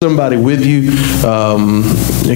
somebody with you, um,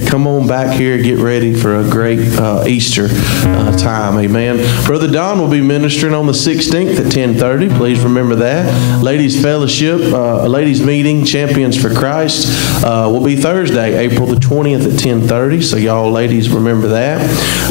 come on back here, get ready for a great uh, Easter uh, time. Amen. Brother Don will be ministering on the 16th at 10:30. Please remember that. Ladies Fellowship, uh, ladies meeting, Champions for Christ, uh, will be Thursday, April the 20th at 10:30. So y'all ladies remember that.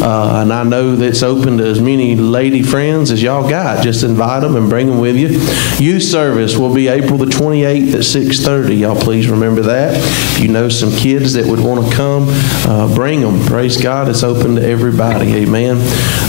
Uh, and I know that's open to as many lady friends as y'all got. Just invite them and bring them with you. Youth service will be April the 28th at 6:30. Y'all please remember that that. If you know some kids that would want to come, uh, bring them. Praise God. It's open to everybody. Amen.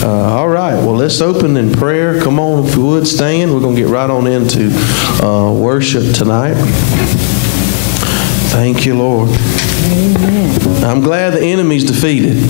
Uh, all right. Well, let's open in prayer. Come on, if you would stand. We're going to get right on into uh, worship tonight. Thank you, Lord. Amen. I'm glad the enemy's defeated.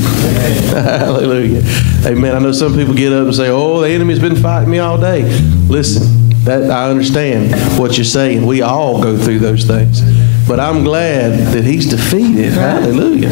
Hallelujah. Amen. I know some people get up and say, oh, the enemy's been fighting me all day. Listen, that I understand what you're saying. We all go through those things. But I'm glad that he's defeated. Hallelujah.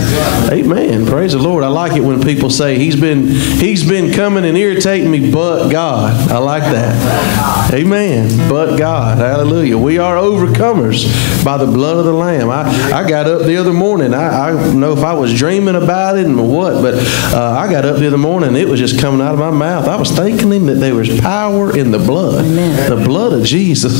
Amen. Praise the Lord. I like it when people say he's been he's been coming and irritating me, but God. I like that. Amen. But God. Hallelujah. We are overcomers by the blood of the Lamb. I, I got up the other morning. I, I don't know if I was dreaming about it and what, but uh, I got up the other morning and it was just coming out of my mouth. I was thinking that there was power in the blood. Amen. The blood of Jesus.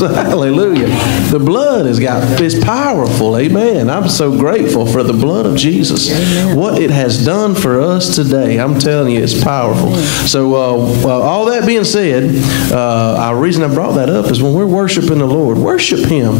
Hallelujah. The blood has got this power powerful. Amen. I'm so grateful for the blood of Jesus. Amen. What it has done for us today. I'm telling you, it's powerful. Amen. So, uh, uh, all that being said, uh, the reason I brought that up is when we're worshiping the Lord, worship Him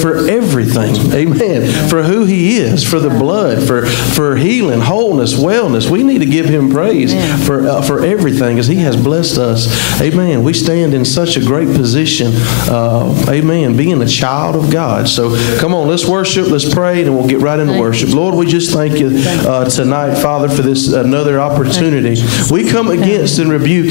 for everything. Amen. For who He is, for the blood, for for healing, wholeness, wellness. We need to give Him praise Amen. for uh, for everything as He has blessed us. Amen. We stand in such a great position. Uh, amen. Being a child of God. So, come on, let's let's worship, let's pray, and we'll get right into worship. Lord, we just thank you uh, tonight, Father, for this another opportunity. We come against and rebuke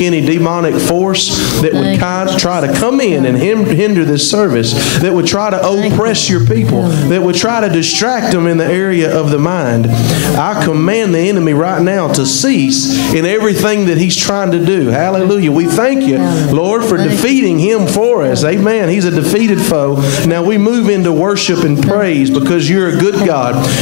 any demonic force that would try to come in and hinder this service, that would try to oppress your people, that would try to distract them in the area of the mind. I command the enemy right now to cease in everything that he's trying to do. Hallelujah. We thank you, Lord, for defeating him for us. Amen. He's a defeated foe. Now we move into worship and prayer praise because you're a good God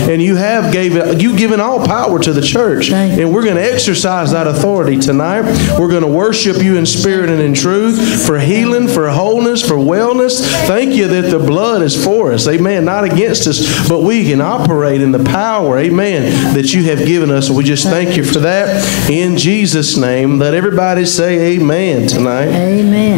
and you have gave you given all power to the church and we're going to exercise that authority tonight. We're going to worship you in spirit and in truth for healing, for wholeness, for wellness. Thank you that the blood is for us. Amen. Not against us, but we can operate in the power, amen, that you have given us. We just thank you for that in Jesus' name. Let everybody say amen tonight. Amen.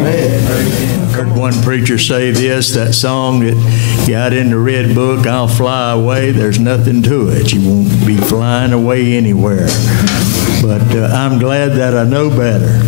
amen. Heard one preacher say this that song that got in the red book, I'll fly away. There's nothing to it. You won't be flying away anywhere. But uh, I'm glad that I know better.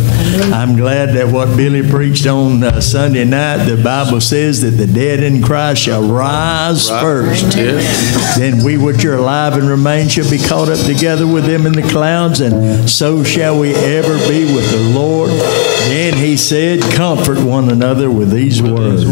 I'm glad that what Billy preached on uh, Sunday night, the Bible says that the dead in Christ shall rise right. first. Then we which are alive and remain shall be caught up together with them in the clouds, and so shall we ever be with the Lord. Then he said, Comfort one another with these words.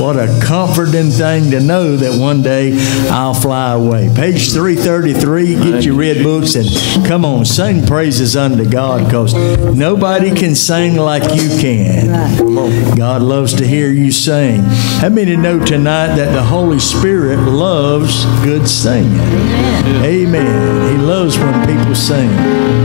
What a comforting thing to know that one day I'll fly away. Page 333, get your red books and come on, sing praises unto God because nobody can can sing like you can. God loves to hear you sing. How many know tonight that the Holy Spirit loves good singing? Amen. Amen. He loves when people sing.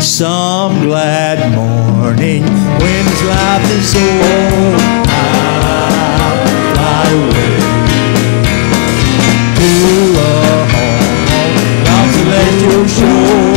Some glad morning when his life is o'er, ah, I'll fly away to a home, God's celestial shore.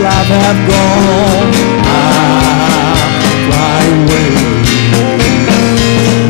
Life have gone, I fly away.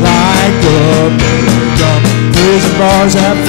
Like a bird bars have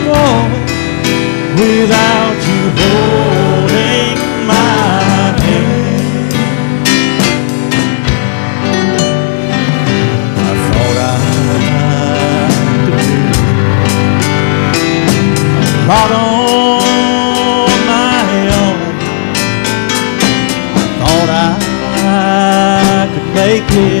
take me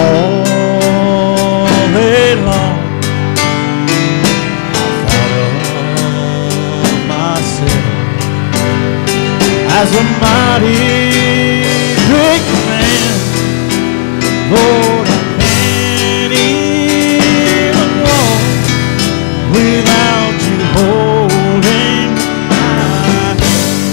all day long. I thought of myself as a mighty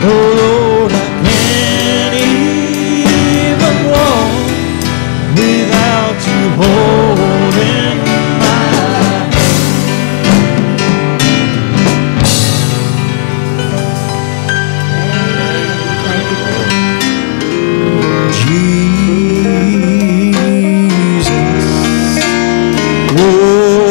Oh.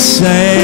say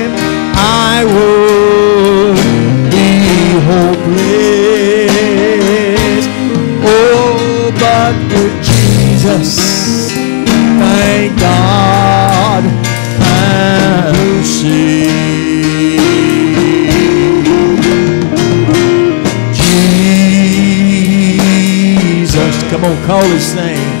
holy name.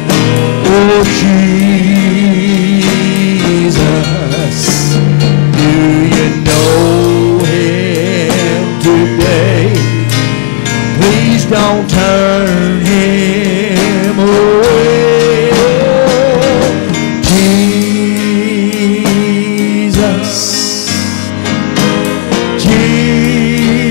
Oh,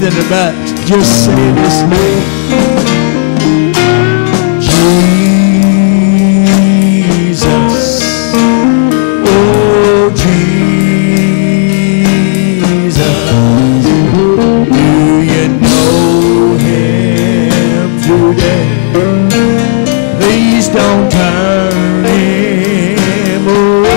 anything about just saying this name.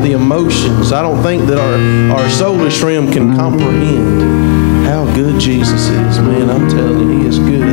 the emotions I don't think that our, our soulless realm can comprehend how good Jesus is. Man, I'm telling you, He is good.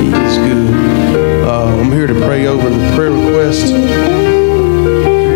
He is good. Uh, I'm here to pray over the prayer request.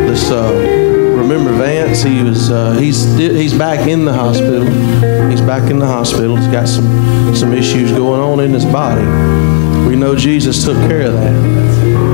Let's uh, remember Vance. He was uh, he's he's back in the hospital. He's back in the hospital. He's got some some issues going on in his body. We know Jesus took care of that.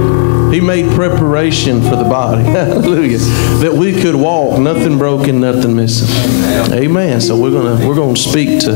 He made preparation for the body. Hallelujah. That we could walk, nothing broken, nothing missing. Amen. So we're gonna we're gonna speak to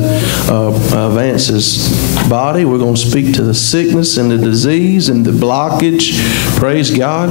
uh, uh, Vance's body. We're gonna speak to the sickness and the disease and the blockage. Praise God.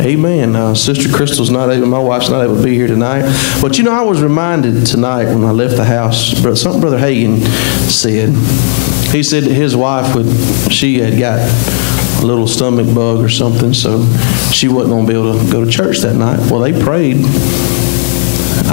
Amen. Uh, Sister Crystal's not able. My wife's not able to be here tonight. But you know, I was reminded tonight when I left the house. Something Brother Hagin said. He said his wife would. She had got a little stomach bug or something, so she wasn't going to be able to go to church that night. Well, they prayed.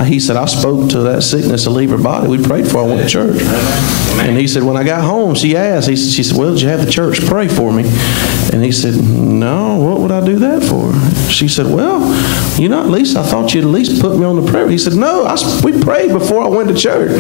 He said, I spoke to that sickness to leave her body. We prayed for her. I went to church. And he said, when I got home, she asked, he, she said, well, did you have the church pray for me? And he said, no, what would I do that for? She said, well, you know, at least I thought you'd at least put me on the prayer. He said, no, I, we prayed before I went to church.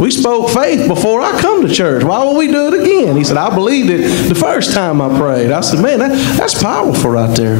We spoke faith before I come to church. Why would we do it again? He said, I believed it the first time I prayed. I said, man, that, that's powerful right there.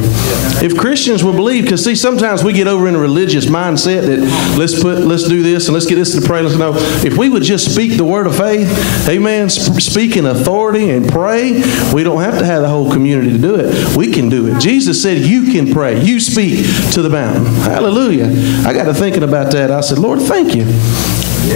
If Christians would believe, because see, sometimes we get over in a religious mindset that let's put, let's do this and let's get this to pray. Let's know. If we would just speak the word of faith, amen, speak in authority and pray, we don't have to have the whole community to do it. We can do it. Jesus said, you can pray. You speak to the mountain. Hallelujah. I got to thinking about that. I said, Lord, thank you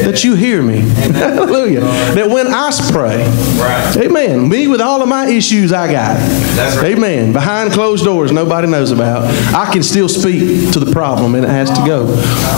that you hear me. Hallelujah. That when I pray, right. amen, me with all of my issues I got, right. amen, behind closed doors nobody knows about, I can still speak to the problem and it has to go.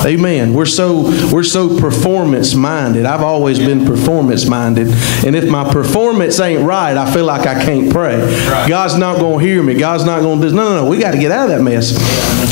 Amen. We're so we're so performance minded. I've always been performance minded. And if my performance ain't right, I feel like I can't pray. Right. God's not going to hear me. God's not going to do this. No, no, no. We got to get out of that mess.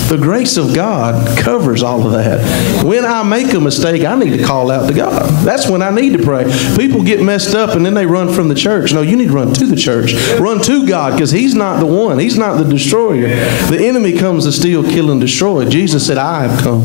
The grace of God covers all of that. When I make a mistake, I need to call out to God. That's when I need to pray. People get messed up and then they run from the church. No, you need to run to the church. Run to God because He's not the one. He's not the destroyer. The enemy comes to steal, kill, and destroy. Jesus said, I have come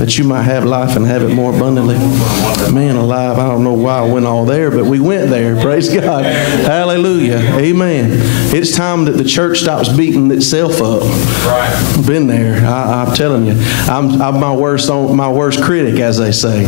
that you might have life and have it more abundantly. Man alive, I don't know why I went all there, but we went there. Praise God. Hallelujah. Amen. It's time that the church stops beating itself up. Been there. I, am telling you. I'm, I'm, my worst my worst critic, as they say.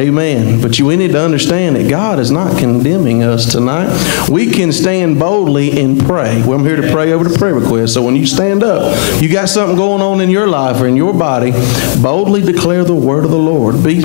Amen. But you, need to understand that God is not condemning us tonight. We can stand boldly and pray. Well, I'm here to pray over the prayer request. So when you stand up, you got something going on in your life or in your body, boldly declare the word of the Lord. Be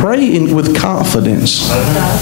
pray in, with confidence.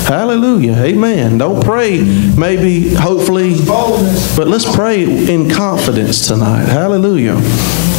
Hallelujah. Amen. Don't pray maybe hopefully, but let's pray in confidence tonight. Hallelujah.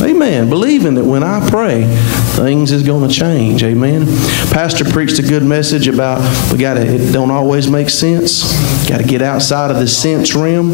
Amen. Believing that when I pray, things is going to change. Amen. Pastor preached a good message about we got to, it don't always make sense. Got to get outside of the sense realm.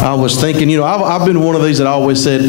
I was thinking, you know, I've, I've been one of these that always said,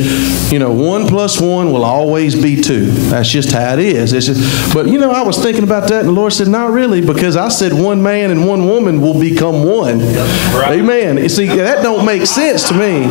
you know, one plus one will always be two. That's just how it is. Just, but, you know, I was thinking about that, and the Lord said, not really, because I said one man and one woman will become one. Right. Amen. You see, that don't make sense to me.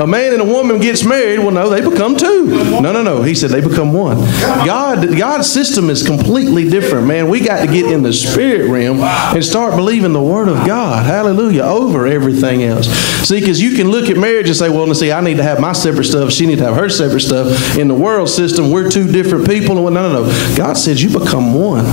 A man and a woman gets married, well, no, they become two. No, no, no. He said they become one. God, God's system is completely different, man. We got to get in the spirit realm and start believing the word of God. Hallelujah. Over everything else. See, because you can look at marriage and say, well, see, I need to have my separate stuff. She need to have her separate stuff. In the world system, we're two different people. No, no, no. God says you become one.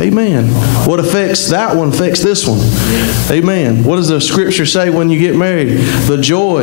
Amen. What affects that one affects this one. Amen. What does the scripture say when you get married? The joy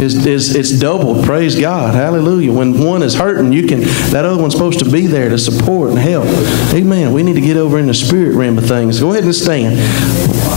is, is it's doubled. Praise God. Hallelujah. When one is hurting, you can that other one's supposed to be there to support and help. Amen. We need to get over in the spirit realm of things. Go ahead and stand.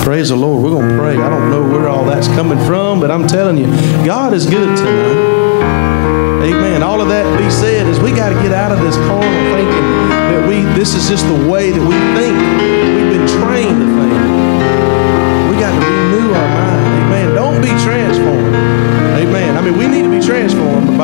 Praise the Lord. We're going to pray. I don't know where all that's coming from, but I'm telling you, God is good tonight. Amen. All of that be said is we got to get out of this carnal thinking that we this is just the way that we think.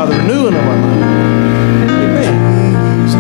By the renewing of our mind. Amen.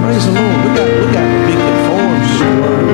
Praise the Lord. We got we got to be conformed to the word.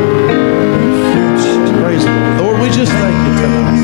Praise the Lord. Lord, we just thank you tonight.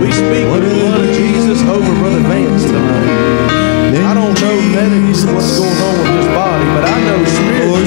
We speak the blood of Jesus over Brother Vance tonight. I don't know medically what's going on with his body, but I know spiritually,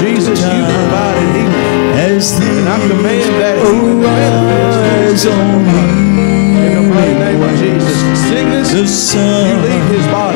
Jesus, you provided healing. And I command that healing to manifest in the mighty name of Jesus. Sickness, you leave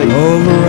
his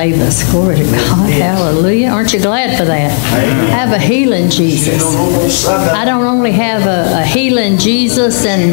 save us. Glory to God. Hallelujah. Aren't you glad for that? I have a healing Jesus. I don't only have a, a healing Jesus in,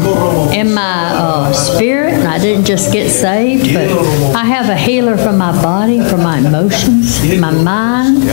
in my uh, spirit, and I didn't just get saved, but I have a healer for my body, for my emotions, my mind,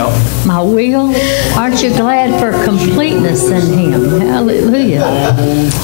my will. Aren't you glad for completeness in Him? Hallelujah.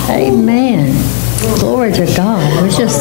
Amen. Glory to God. We just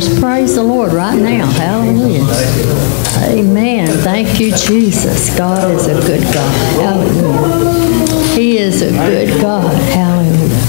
just praise the Lord right now. Hallelujah. Amen. Thank you, Jesus. God is a good God. Hallelujah. He is a good God. Hallelujah.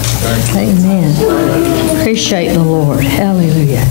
Amen. Appreciate the Lord. Hallelujah.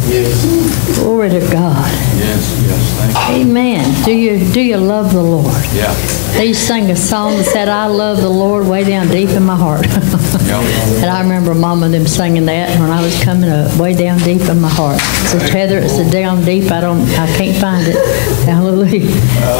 Glory to God. Yes, yes, Amen. Do you do you love the Lord? Yeah. They sang a song that said, I love the Lord way down deep in my heart. and I remember Mom and them singing that when I was coming up, way down deep in my heart. So Heather, it's a down deep, I don't, I can't find it. Hallelujah.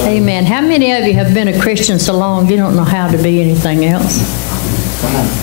Amen. How many of you have been a Christian so long you don't know how to be anything else?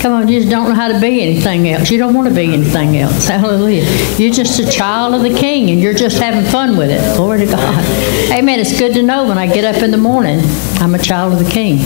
Come on, you just don't know how to be anything else. You don't want to be anything else. Hallelujah. You're just a child of the King and you're just having fun with it. Glory to God. Amen. It's good to know when I get up in the morning, I'm a child of the King.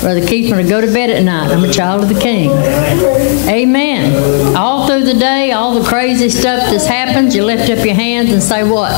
Brother Keith, when I go to bed at night, I'm a child of the King. Amen. All through the day, all the crazy stuff that's happened, you lift up your hands and say, What?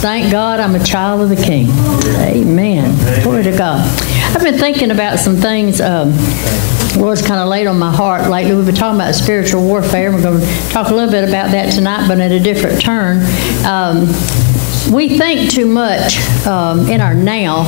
Thank God I'm a child of the King. Amen. Glory to God. I've been thinking about some things. Um, Lord's kind of laid on my heart lately. We've been talking about spiritual warfare. We're going to talk a little bit about that tonight, but at a different turn. Um, we think too much um, in our now.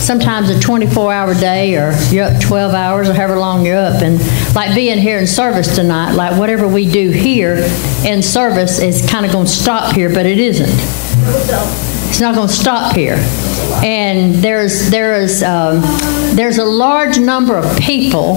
Sometimes a 24-hour day, or you're up 12 hours, or however long you're up, and like being here in service tonight, like whatever we do here in service is kind of going to stop here, but it isn't. It's not going to stop here. And there's there is um, there's a large number of people,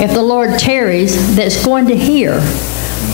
if the Lord tarries, that's going to hear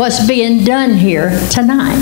what's being done here tonight.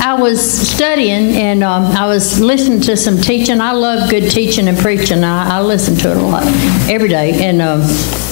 I was studying and um, I was listening to some teaching. I love good teaching and preaching. I, I listen to it a lot every day. And um,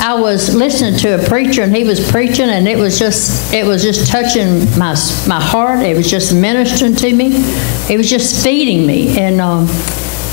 I was listening to a preacher and he was preaching and it was just it was just touching my my heart. It was just ministering to me. It was just feeding me. And um,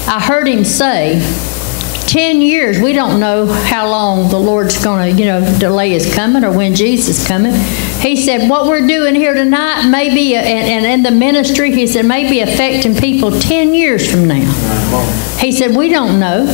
I heard him say 10 years, we don't know how long the Lord's going to, you know, delay his coming or when Jesus coming. He said, what we're doing here tonight may be, and, and in the ministry, he said, may be affecting people 10 years from now. He said, we don't know.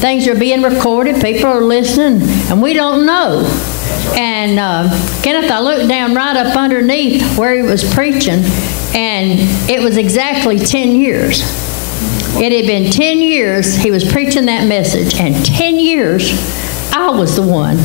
Things are being recorded, people are listening, and we don't know. And uh, Kenneth, I looked down right up underneath where he was preaching, and it was exactly 10 years. It had been 10 years he was preaching that message, and 10 years I was the one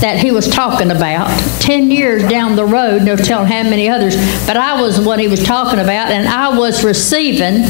that he was talking about. 10 years down the road, no telling how many others, but I was what he was talking about, and I was receiving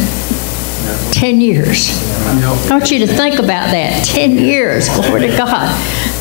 10 years. I want you to think about that. 10 years, glory to God.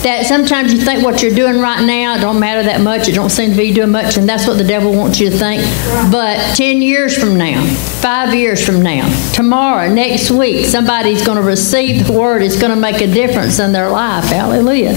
That sometimes you think what you're doing right now, don't matter that much, it don't seem to be doing much, and that's what the devil wants you to think. But 10 years from now, five years from now, tomorrow, next week, somebody's going to receive the word. It's going to make a difference in their life. Hallelujah.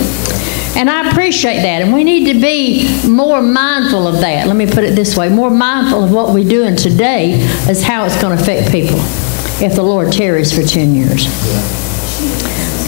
And I appreciate that. And we need to be more mindful of that. Let me put it this way more mindful of what we're doing today is how it's going to affect people if the Lord tarries for 10 years.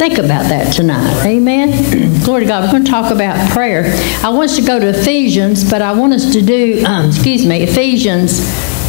Think about that tonight. Amen. Glory to God. We're going to talk about prayer. I want us to go to Ephesians, but I want us to do, um, excuse me, Ephesians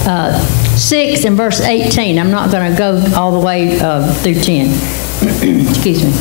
uh, 6 and verse 18. I'm not going to go all the way uh, through 10. excuse me.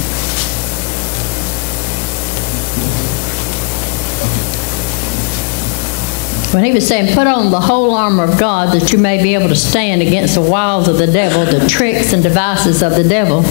when he was saying, Put on the whole armor of God that you may be able to stand against the wiles of the devil, the tricks and devices of the devil.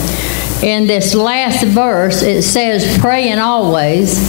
In this last verse, it says, Praying always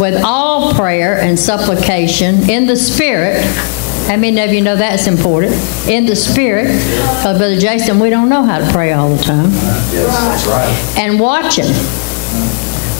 with all prayer and supplication in the Spirit. How many of you know that's important? In the Spirit. Because, Brother Jason, we don't know how to pray all the time. Yes, right. And watching.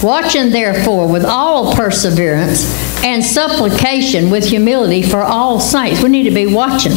Watching, therefore, with all perseverance and supplication with humility for all saints. We need to be watching.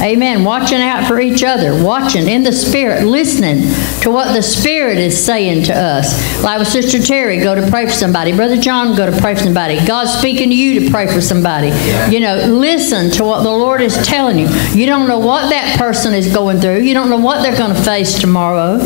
Amen. Watching out for each other, watching in the Spirit, listening to what the Spirit is saying to us. Like with Sister Terry, go to pray for somebody. Brother John, go to pray for somebody. God's speaking to you to pray for somebody. You know, listen to what the Lord is telling you. You don't know what that person is going through, you don't know what they're going to face tomorrow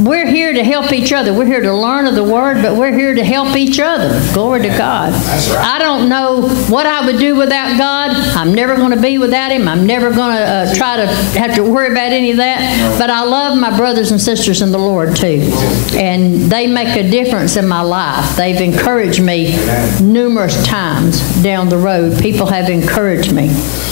we're here to help each other. We're here to learn of the Word, but we're here to help each other. Glory to God. I don't know what I would do without God. I'm never going to be without Him. I'm never going to uh, try to have to worry about any of that. But I love my brothers and sisters in the Lord too. And they make a difference in my life. They've encouraged me numerous times down the road. People have encouraged me.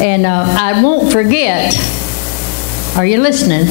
And uh, I won't forget are you listening?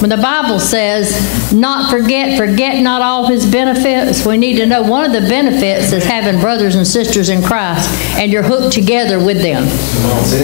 When the Bible says, not forget, forget not all his benefits, we need to know one of the benefits is having brothers and sisters in Christ and you're hooked together with them.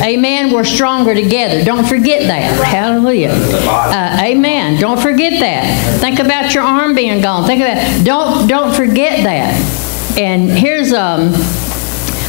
Amen. We're stronger together. Don't forget that. Hallelujah. Uh, amen. Don't forget that. Think about your arm being gone. Think about don't don't forget that. And here's um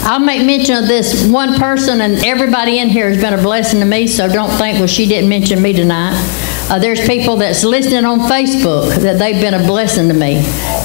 I'll make mention of this one person, and everybody in here has been a blessing to me, so don't think, well, she didn't mention me tonight. Uh, there's people that's listening on Facebook that they've been a blessing to me,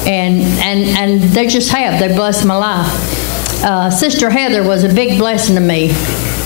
and and and they just have. They blessed my life. Uh, Sister Heather was a big blessing to me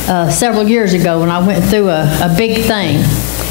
uh, several years ago when I went through a, a big thing.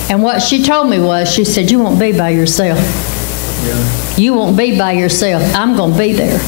And what she told me was, she said, "You won't be by yourself. Yeah. You won't be by yourself. I'm going to be there."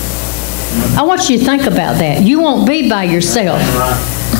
I want you to think about that. You won't be by yourself.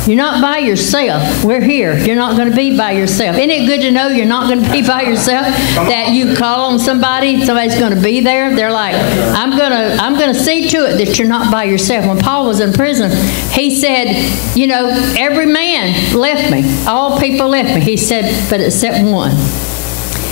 You're not by yourself. We're here. You're not going to be by yourself. Isn't it good to know you're not going to be by yourself? That you call on somebody, somebody's going to be there. They're like, I'm going to, I'm going to see to it that you're not by yourself. When Paul was in prison, he said, you know, every man left me. All people left me. He said, but except one.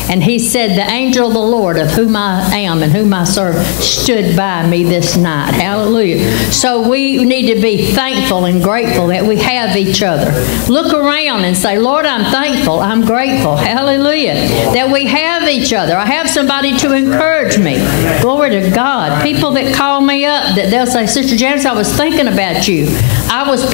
And he said, The angel of the Lord, of whom I am and whom I serve, stood by me this night. Hallelujah. So we need to be thankful and grateful that we have each other. Look around and say, Lord, I'm thankful. I'm grateful. Hallelujah. That we have each other. I have somebody to encourage me. Glory to God. People that call me up, that they'll say, Sister Janice, I was thinking about you. I was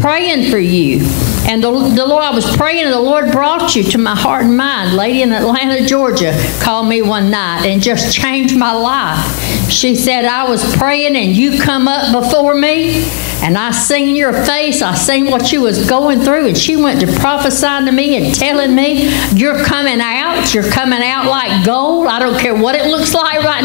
praying for you. And the, the Lord, I was praying, and the Lord brought you to my heart and mind. Lady in Atlanta, Georgia, called me one night and just changed my life. She said, I was praying, and you come up before me, and I seen your face. I seen what you was going through, and she went to prophesying to me and telling me, you're coming out. You're coming out like gold. I don't care what it looks like right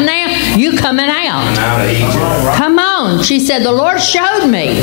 now. You coming out. Come on. She said, the Lord showed me.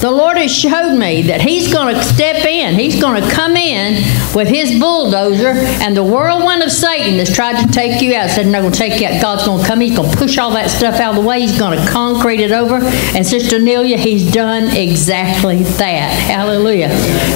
The Lord has showed me that He's going to step in. He's going to come in with His bulldozer, and the whirlwind of Satan that's tried to take you out said, "No, going to take you out. God's going to come. He's going to push all that stuff out of the way. He's going to concrete it over." And Sister Nelia, He's done exactly that. Hallelujah.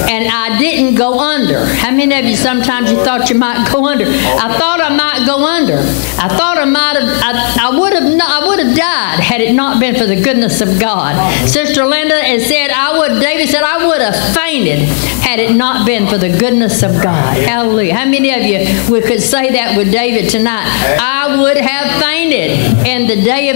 And I didn't go under. How many of you sometimes you thought you might go under? I thought I might go under. I thought I might have. I, I would have. Not, I would have died had it not been for the goodness of God. Sister Linda has said, I would, David said, I would have fainted had it not been for the goodness of God. Hallelujah. How many of you we could say that with David tonight? I would have fainted in the day of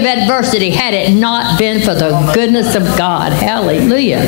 adversity had it not been for the goodness of God. Hallelujah.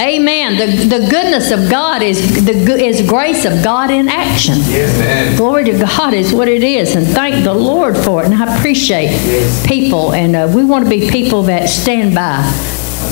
Amen. The, the goodness of God is the is grace of God in action. Amen. Glory to God is what it is, and thank the Lord for it. And I appreciate people, and uh, we want to be people that stand by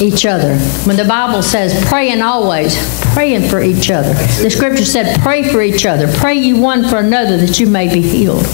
each other. When the Bible says praying always, praying for each other. The scripture said pray for each other. Pray you one for another that you may be healed.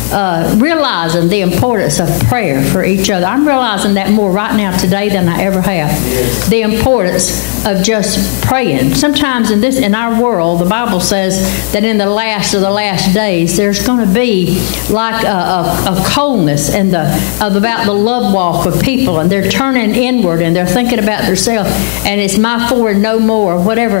Uh, realizing the importance of prayer for each other. I'm realizing that more right now today than I ever have. The importance of just praying. Sometimes in this in our world, the Bible says that in the last of the last days, there's going to be like a, a, a coldness and the of about the love walk of people, and they're turning inward and they're thinking about themselves, and it's my for no more, whatever.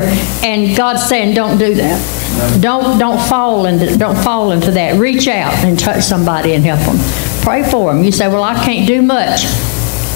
And God's saying, don't do that. Don't don't fall into don't fall into that. Reach out and touch somebody and help them. Pray for them. You say, "Well, I can't do much."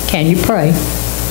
Can you pray?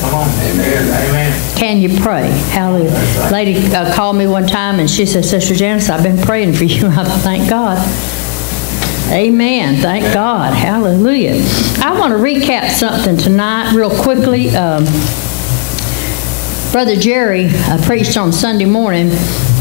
Come on. Amen. Amen. Can you pray? Hallelujah. Lady uh, called me one time and she said, Sister Janice, I've been praying for you. I thank God. Amen. Thank God. Hallelujah. I want to recap something tonight real quickly. Um, Brother Jerry uh, preached on Sunday morning,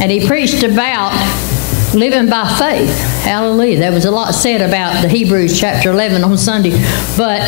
and he preached about living by faith. Hallelujah. There was a lot said about the Hebrews chapter 11 on Sunday, but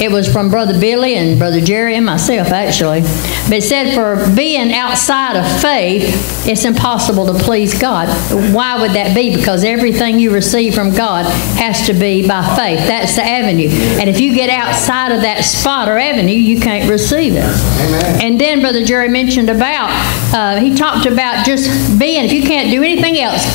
it was from Brother Billy and Brother Jerry and myself, actually. But it said, for being outside of faith, it's impossible to please God. Why would that be? Because everything you receive from God has to be by faith. That's the avenue. And if you get outside of that spot or avenue, you can't receive it. Amen. And then Brother Jerry mentioned about, uh, he talked about just being, if you can't do anything else,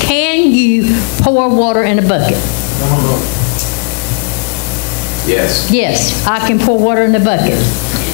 can you pour water in a bucket? Yes. Yes, I can pour water in the bucket.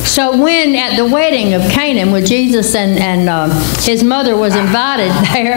So when at the wedding of Canaan, with Jesus and, and um, his mother was invited there,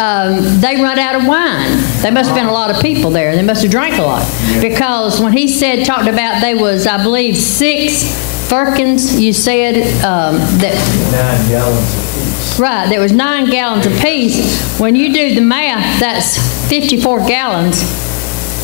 um, they run out of wine. There must have been a lot of people there. They must have drank a lot. Because when he said, talked about there was, I believe, six firkins, you said um, that... Nine gallons apiece. Right, there was nine gallons apiece. When you do the math, that's 54 gallons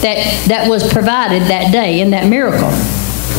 that, that was provided that day in that miracle.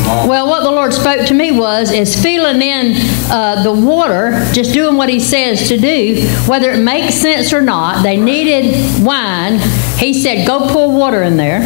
Well, what the Lord spoke to me was is feeling in uh, the water, just doing what He says to do, whether it makes sense or not. They needed wine. He said, "Go pour water in there."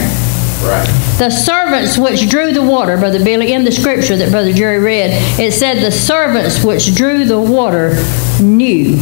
Right. The servants which drew the water, Brother Billy, in the scripture that Brother Jerry read, it said the servants which drew the water knew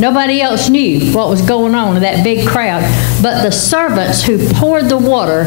Nobody else knew what was going on in that big crowd. But the servants who poured the water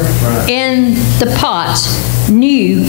in the pots knew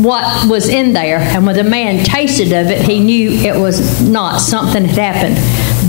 what was in there. And when the man tasted of it, he knew it was not. Something had happened.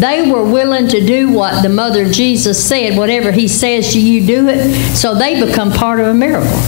They were willing to do what the mother Jesus said, whatever he says to you, do it. So they become part of a miracle.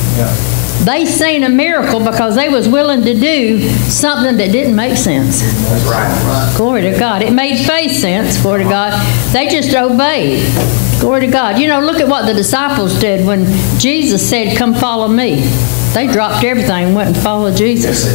They seen a miracle because they was willing to do something that didn't make sense. That's right. Glory to God. It made faith sense. Glory to God. They just obeyed. Glory to God. You know, look at what the disciples did when Jesus said, Come follow me. They dropped everything and went and followed Jesus.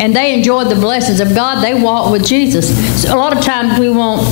And they enjoyed the blessings of God. They walked with Jesus. So a lot of times we want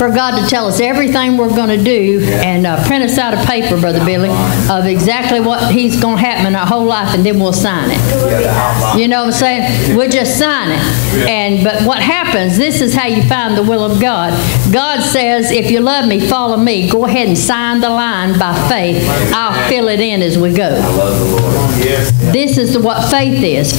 for God to tell us everything we're going to do and uh, print us out a paper, Brother Billy, of exactly what He's going to happen in our whole life, and then we'll sign it. You know what I'm saying? We'll just sign it. And but what happens? This is how you find the will of God. God says, "If you love me, follow me. Go ahead and sign the line by faith. I'll fill it in as we go." Love the Lord. Yes. This is what faith is.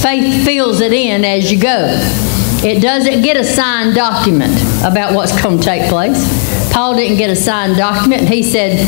Faith fills it in as you go. It doesn't get a signed document about what's going to take place. Paul didn't get a signed document. He said,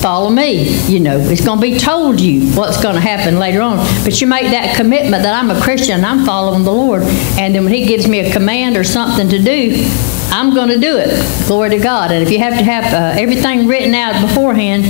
follow me. You know, it's going to be told you what's going to happen later on. But you make that commitment that I'm a Christian, and I'm following the Lord. And then when he gives me a command or something to do, I'm going to do it. Glory to God. And if you have to have uh, everything written out beforehand,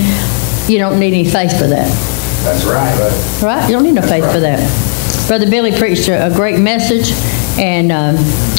you don't need any faith for that. That's right. Right? You don't need no faith for that. Brother Billy preached a, a great message, and um,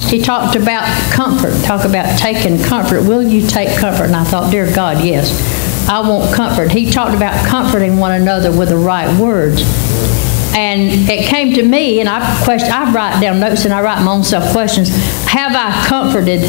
he talked about comfort, talk about taking comfort. Will you take comfort? And I thought, dear God, yes, I want comfort. He talked about comforting one another with the right words. And it came to me, and I question, I write down notes and I write my own self questions. Have I comforted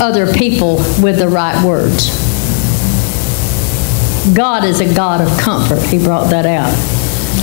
other people with the right words? God is a God of comfort. He brought that out.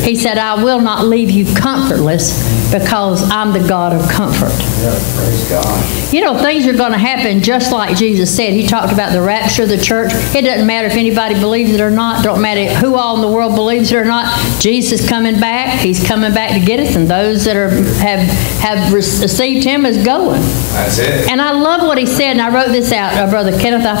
He said, I will not leave you comfortless because I'm the God of comfort. Yeah, praise God. You know, things are going to happen just like Jesus said. He talked about the rapture of the church. It doesn't matter if anybody believes it or not. Don't matter who all in the world believes it or not. Jesus is coming back. He's coming back to get us, and those that are have have received Him is going. That's it. And I love what he said, and I wrote this out, uh, Brother Kenneth. I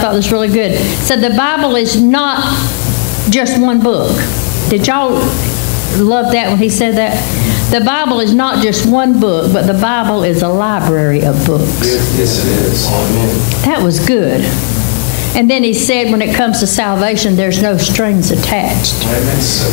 thought this was really good. Said the Bible is not just one book. Did y'all love that when he said that? The Bible is not just one book, but the Bible is a library of books. Yes, it is. Amen. That was good. And then he said, when it comes to salvation, there's no strings attached. Amen. So.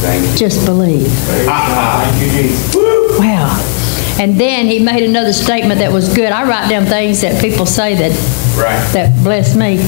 Thank you. Just believe. Thank you, Jesus. Woo! Wow. And then he made another statement that was good. I write down things that people say that Right. that blessed me.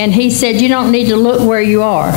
And he said, You don't need to look where you are,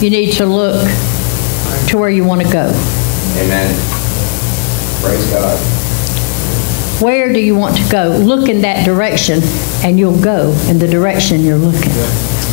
you need to look to where you want to go. Amen. Praise God. Where do you want to go? Look in that direction, and you'll go in the direction you're looking.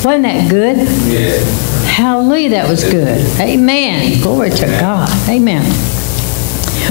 Wasn't that good? Yeah. Hallelujah, that was good. Amen. Glory to God. Amen.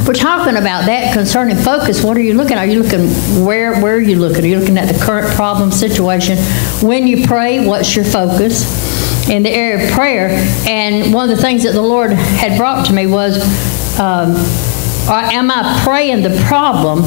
We're talking about that concerning focus. What are you looking? Are you looking where? Where are you looking? Are you looking at the current problem situation? When you pray, what's your focus in the area of prayer? And one of the things that the Lord had brought to me was, um, am I praying the problem,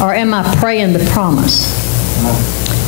or am I praying the promise?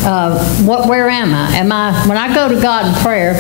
uh, what, where am I? Am I, when I go to God in prayer,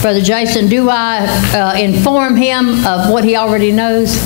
Brother Jason, do I uh, inform him of what he already knows?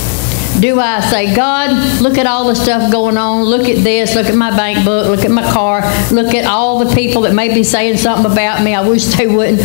Do I say, God, look at all the stuff going on, look at this, look at my bank book, look at my car, look at all the people that may be saying something about me, I wish they wouldn't.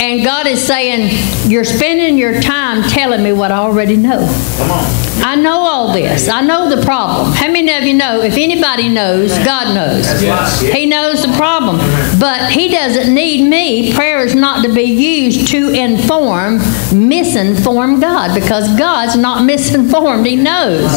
And God is saying, you're spending your time telling me what I already know. Come on. I know all this. I know the problem. How many of you know? If anybody knows, God knows. He knows the problem. But He doesn't need me. Prayer is not to be used to inform, misinform God because God's not misinformed. He knows.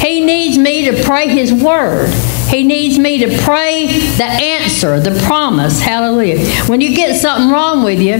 He needs me to pray His word. He needs me to pray the answer, the promise. Hallelujah. When you get something wrong with you,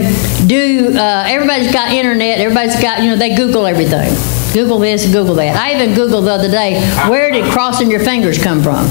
do uh, everybody's got internet? Everybody's got you know they Google everything. Google this, Google that. I even Googled the other day, where did crossing your fingers come from?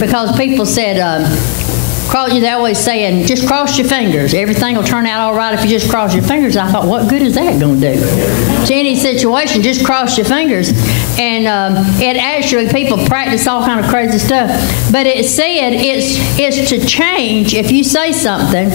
Because people said, um, cross, they always saying, just cross your fingers. Everything will turn out all right if you just cross your fingers. I thought, what good is that going to do? To any situation, just cross your fingers. And um, it actually, people practice all kind of crazy stuff. But it said it's, it's to change if you say something,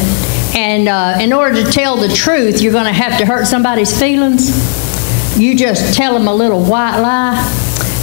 and uh, in order to tell the truth, you're going to have to hurt somebody's feelings. You just tell them a little white lie,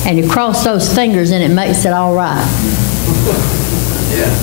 and you cross those fingers, and it makes it all right.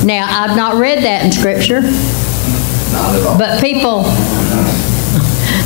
Now, I've not read that in Scripture, Not at all. but people,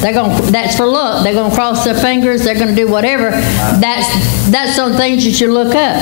they're going, that's for luck. They're going to cross their fingers, they're going to do whatever. That's, that's some things you should look up.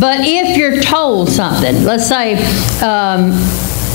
But if you're told something, let's say, um,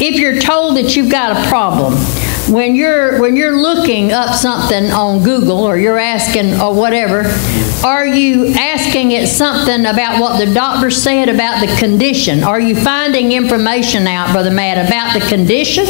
if you're told that you've got a problem, when you're when you're looking up something on Google or you're asking or whatever, are you asking it something about what the doctor said about the condition? Are you finding information out, Brother Matt, about the condition?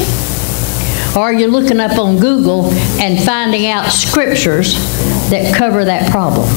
Or are you looking up on Google and finding out scriptures that cover that problem?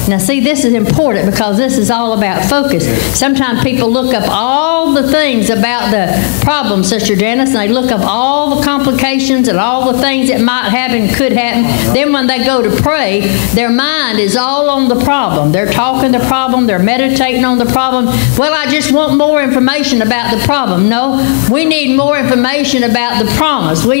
Now, see, this is important because this is all about focus. Sometimes people look up all the things about the problem, Sister Janice, and they look up all the complications and all the things that might happen, could happen. Then when they go to pray, their mind is all on the problem. They're talking the problem, they're meditating on the problem. Well, I just want more information about the problem. No, we need more information about the promise. We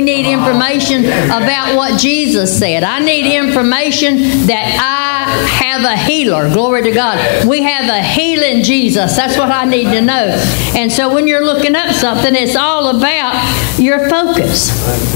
need information about what Jesus said. I need information that I have a healer. Glory to God. We have a healing Jesus. That's what I need to know. And so when you're looking up something, it's all about your focus.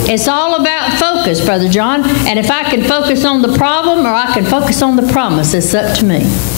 It's all about focus, Brother John. And if I can focus on the problem or I can focus on the promise, it's up to me.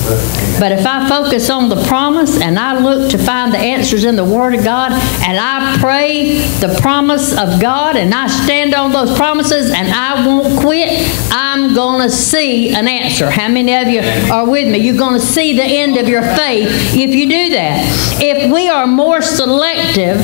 But if I focus on the promise and I look to find the answers in the Word of God and I pray the promise of God and I stand on those promises and I won't quit, I'm going to see an answer. How many of you are with me? You're going to see the end of your faith if you do that. If we are more selective,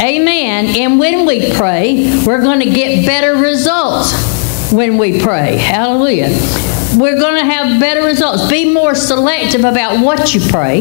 amen, and when we pray, we're going to get better results when we pray. Hallelujah we're going to have better results. Be more selective about what you pray.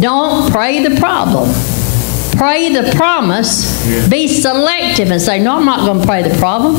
Don't pray the problem. Pray the promise. Be selective and say, No, I'm not going to pray the problem.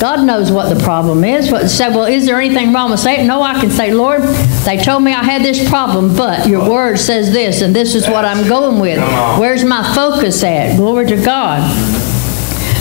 God knows what the problem is. But say, well, is there anything wrong with saying? No, I can say, Lord, they told me I had this problem, but your word says this, and this is what I'm going with. Where's my focus at? Glory to God.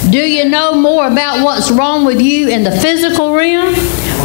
Do you know more about what's wrong with you in the physical realm?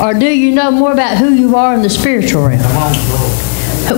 Or do you know more about who you are in the spiritual realm?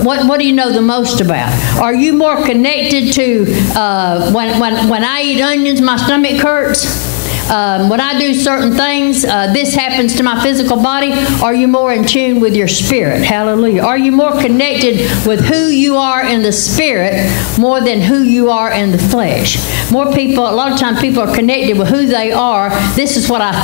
What, what do you know the most about? Are you more connected to uh, when, when, when I eat onions, my stomach hurts? Um, when I do certain things, uh, this happens to my physical body. Are you more in tune with your spirit? Hallelujah. Are you more connected with who you are in the spirit more than who you are in the flesh? More people, a lot of times, people are connected with who they are. This is what I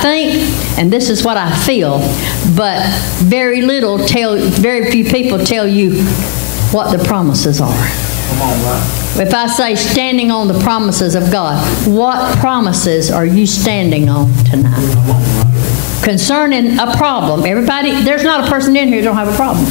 think, and this is what I feel. But very little tell, very few people tell you what the promises are. If I say standing on the promises of God, what promises are you standing on tonight? Concerning a problem, everybody, there's not a person in here who don't have a problem.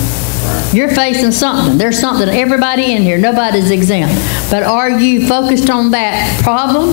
You're facing something. There's something, everybody in here, nobody's exempt. But are you focused on that problem,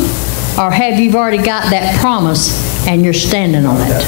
or have you already got that promise and you're standing on it?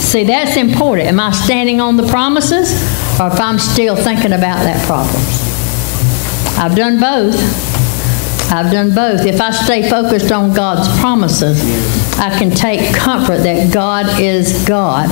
See, that's important. Am I standing on the promises, or if I'm still thinking about that problem? I've done both. I've done both. If I stay focused on God's promises, I can take comfort that God is God.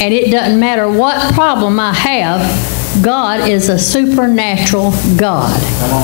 And it doesn't matter what problem I have, God is a supernatural God.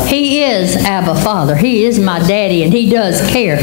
He is Abba Father. He is my daddy, and He does care.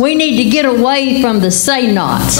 We need to get away from the say nots.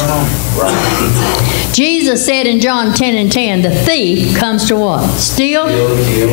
Jesus said in John 10 and 10, the thief comes to what? Steal,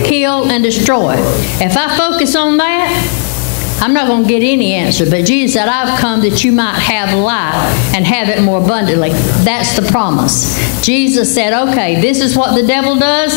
kill, and destroy. If I focus on that, I'm not going to get any answer. But Jesus said, I've come that you might have life and have it more abundantly. That's the promise. Jesus said, okay, this is what the devil does.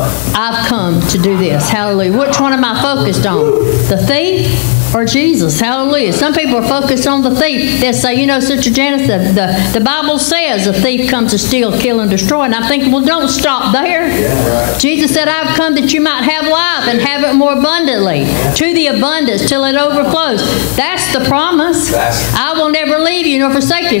I've come to do this. Hallelujah. Which one am I focused on? The thief or Jesus. Hallelujah. Some people are focused on the thief. They say, you know, Sister Janice, the, the, the Bible says the thief comes to steal, kill, and destroy. And I think, well, don't stop there. Jesus said, I've come that you might have life and have it more abundantly, to the abundance, till it overflows. That's the promise. I will never leave you nor forsake you.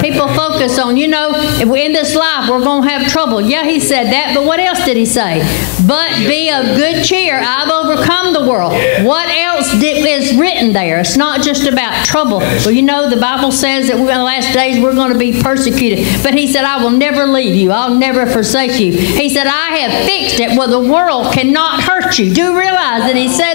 People focus on, you know, in this life we're going to have trouble. Yeah, he said that, but what else did he say? But be of good cheer. I've overcome the world. What else did, is written there? It's not just about trouble. Well, you know, the Bible says that we're in the last days we're going to be persecuted. But he said, I will never leave you. I'll never forsake you. He said, I have fixed it where the world cannot hurt you. Do realize that he said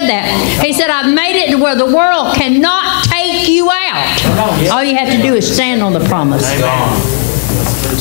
that? He said, I've made it to where the world cannot take you out. All you have to do is stand on the promise.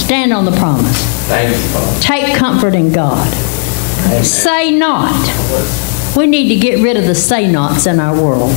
Stand on the promise. Take comfort in God. Say not. We need to get rid of the say nots in our world.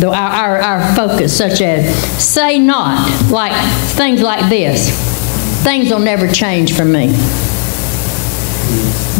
The, our, our, our focus, such as say not, like things like this. Things will never change for me.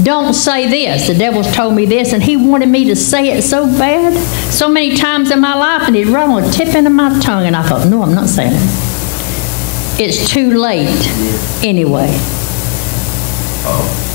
Don't say this. The devil's told me this, and he wanted me to say it so bad, so many times in my life, and he'd run on the tip end of my tongue, and I thought, no, I'm not saying it. It's too late anyway. Oh.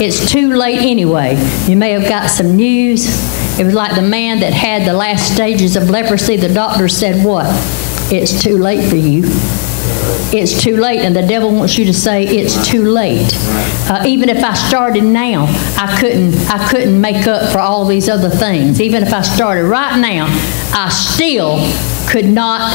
It's too late anyway. You may have got some news. It was like the man that had the last stages of leprosy. The doctor said, What? It's too late for you. It's too late, and the devil wants you to say it's too late. Uh, even if I started now, I couldn't. I couldn't make up for all these other things. Even if I started right now, I still could not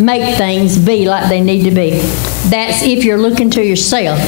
make things be like they need to be. That's if you're looking to yourself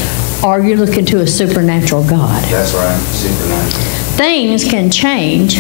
or you're looking to a supernatural God. That's right, supernatural. Things can change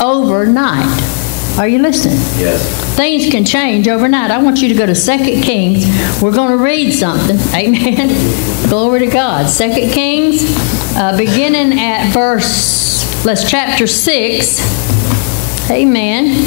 overnight. Are you listening? Yes. Things can change overnight. I want you to go to 2 Kings. We're going to read something. Amen. Glory to God. 2 Kings, uh, beginning at verse, let's chapter 6. Amen.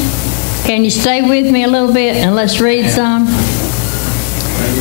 Can you stay with me a little bit and let's read some?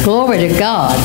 Glory to God.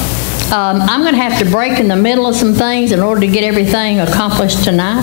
Um, I'm going to have to break in the middle of some things in order to get everything accomplished tonight.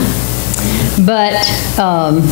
But um,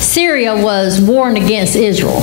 Syria was warring against Israel.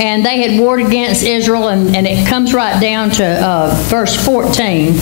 And they had warred against Israel, and, and it comes right down to uh, verse 14.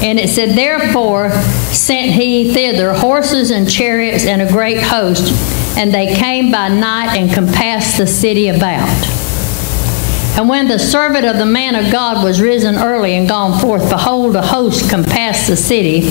And it said, Therefore sent he thither horses and chariots and a great host, and they came by night and compassed the city about. And when the servant of the man of God was risen early and gone forth, behold, a host compassed the city,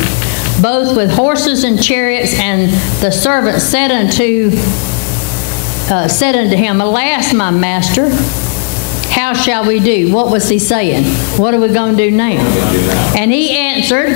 both with horses and chariots. And the servant said unto uh, said unto him, Alas, my master, how shall we do? What was he saying? What are we going to do now? And he answered,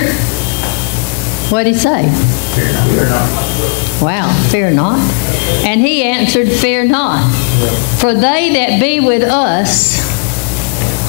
What did he say? Fear not. Wow, fear not. And he answered, Fear not. For they that be with us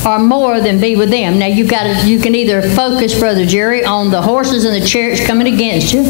are more than be with them. Now you've got to, you can either focus, Brother Jerry, on the horses and the chariots coming against you,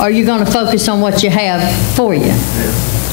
or you're going to focus on what you have for you.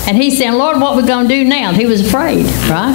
And he's saying, Lord, what we going to do now? He was afraid, right?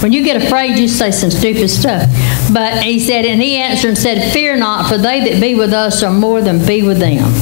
When you get afraid, you say some stupid stuff. But he said, and he answered and said, Fear not, for they that be with us are more than be with them.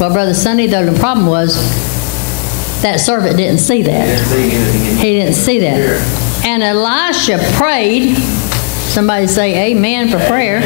Well, Brother Sonny, though, the problem was that servant didn't see that. He didn't see that. And Elisha prayed. Somebody say amen for prayer.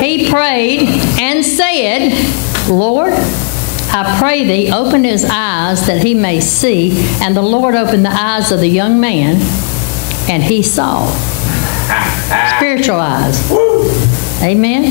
He prayed and said, Lord, I pray thee, open his eyes that he may see. And the Lord opened the eyes of the young man, and he saw. Spiritual eyes. Amen.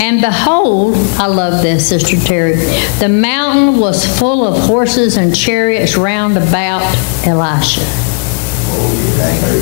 And behold, I love this, Sister Terry. The mountain was full of horses and chariots round about Elisha.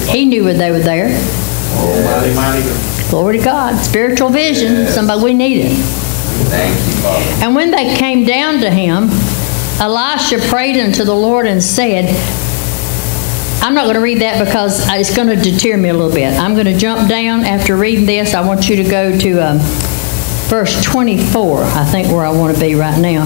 He knew where they were there. Glory to God. Spiritual vision. Somebody we need it. Thank you, Father. And when they came down to him, Elisha prayed unto the Lord and said, I'm not going to read that because it's going to deter me a little bit. I'm going to jump down after reading this. I want you to go to um, verse 24, I think, where I want to be right now.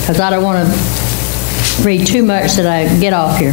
Because I don't want to read too much that I get off here.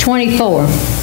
24.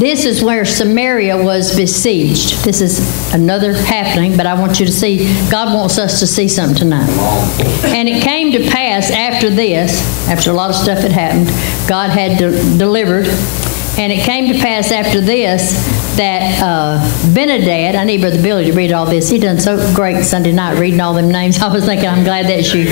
This is where Samaria was besieged. This is another happening, but I want you to see, God wants us to see something tonight. And it came to pass after this, after a lot of stuff had happened, God had de- delivered. And it came to pass after this that uh, Benhadad, I need Brother Billy to read all this. He done so great Sunday night reading all them names. I was thinking, I'm glad that's you.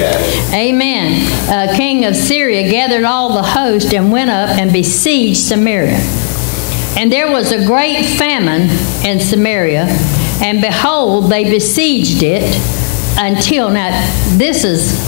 Amen. Uh, king of Syria gathered all the host and went up and besieged Samaria. And there was a great famine in Samaria, and behold, they besieged it until now. This is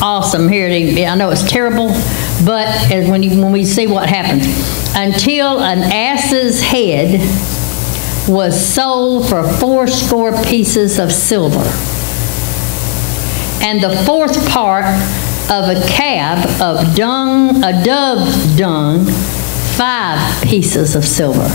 awesome here. I know it's terrible, but when, you, when we see what happens, until an ass's head was sold for fourscore pieces of silver, and the fourth part of a cab of dung, a dove's dung, five pieces of silver.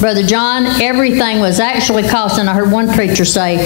Brother John, everything was actually costing, I heard one preacher say,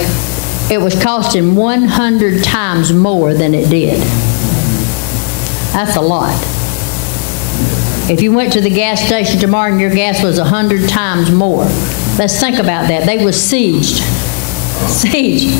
it was costing 100 times more than it did. That's a lot. If you went to the gas station tomorrow and your gas was 100 times more, let's think about that. They were sieged. Sieged.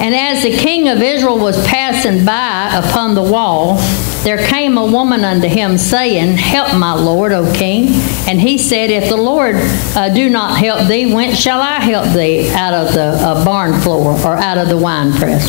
And as the king of Israel was passing by upon the wall, there came a woman unto him, saying, Help my Lord, O king. And he said, If the Lord uh, do not help thee, whence shall I help thee out of the uh, barn floor or out of the winepress?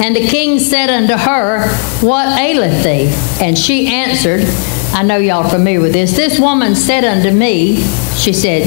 And the king said unto her, What aileth thee? And she answered, I know y'all are familiar with this. This woman said unto me, She said,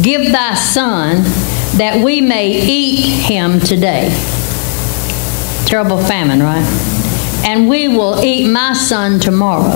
Give thy son that we may eat him today. Terrible famine, right? And we will eat my son tomorrow.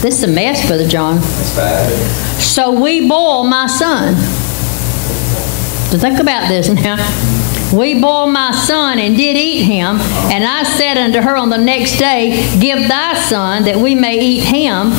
This is a mess, Brother John. That's bad. So we boil my son. So think about this now. We boiled my son and did eat him. And I said unto her on the next day, Give thy son that we may eat him.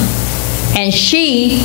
And she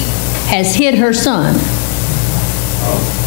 has hid her son. Oh,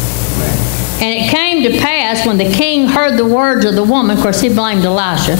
and it came to pass when the king heard the words of the woman, of course, he blamed Elisha,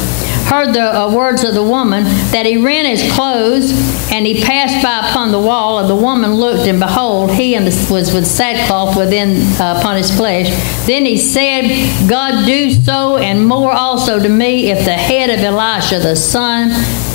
heard the uh, words of the woman, that he rent his clothes and he passed by upon the wall. And the woman looked, and behold, he was with sackcloth within uh, upon his flesh. Then he said, God do so and more also to me if the head of Elisha, the son,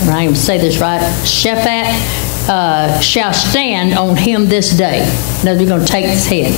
I can say this right, Shaphat, uh, shall stand on him this day. Now, they're going to take his head.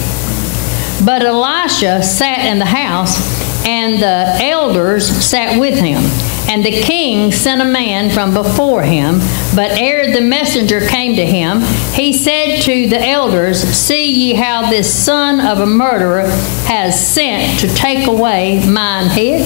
But Elisha sat in the house, and the elders sat with him. And the king sent a man from before him. But ere the messenger came to him, he said to the elders, See ye how this son of a murderer has sent to take away mine head?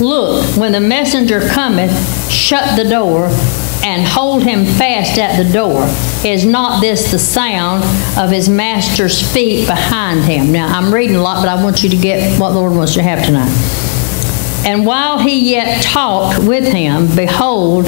Look, when the messenger cometh, shut the door and hold him fast at the door. Is not this the sound of his master's feet behind him? Now, I'm reading a lot, but I want you to get what the Lord wants you to have tonight. And while he yet talked with him, behold,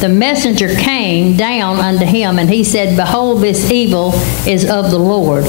the messenger came down unto him, and he said, Behold, this evil is of the Lord.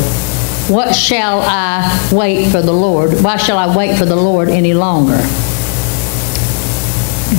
What shall I wait for the Lord? Why shall I wait for the Lord any longer?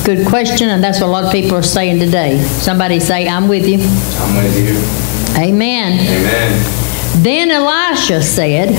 Good question, and that's what a lot of people are saying today. Somebody say, I'm with you. I'm with you. Amen. Amen. Then Elisha said,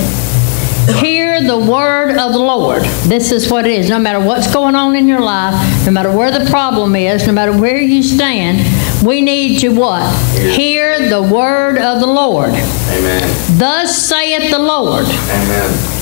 Hear the word of the Lord. This is what it is. No matter what's going on in your life, no matter where the problem is, no matter where you stand, we need to what? Hear the word of the Lord. Amen. Thus saith the Lord. Amen.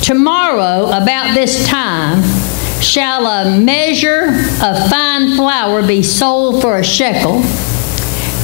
Tomorrow, about this time, shall a measure of fine flour be sold for a shekel,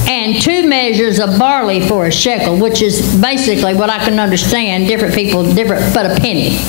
and two measures of barley for a shekel, which is basically what I can understand, different people, different, but a penny,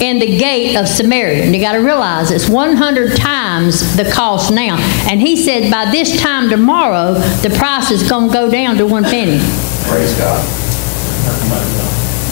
in the gate of Samaria. And you got to realize it's 100 times the cost now. And he said by this time tomorrow, the price is going to go down to one penny. Praise God.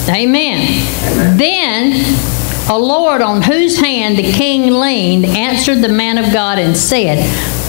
Amen. Amen. Then a Lord on whose hand the king leaned answered the man of God and said,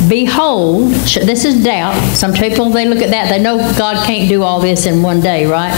Behold, this is doubt. Some people, they look at that, they know God can't do all this in one day, right?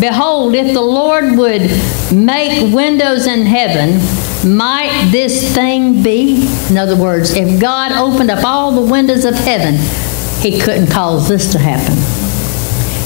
Behold, if the Lord would make windows in heaven, Might this thing be? In other words, if God opened up all the windows of heaven, he couldn't cause this to happen.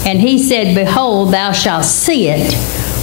And he said, Behold, thou shalt see it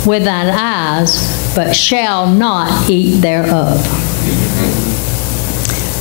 with thine eyes, but shall not eat thereof.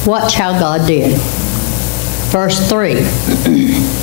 Watch how God did. Verse 3.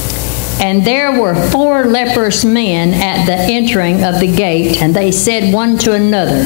And there were four leprous men at the entering of the gate, and they said one to another,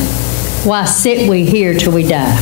Why sit we here till we die?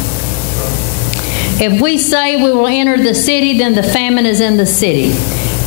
If we say we will enter the city, then the famine is in the city,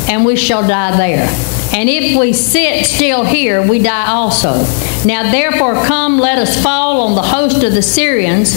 and we shall die there. And if we sit still here, we die also. Now therefore come, let us fall on the host of the Syrians.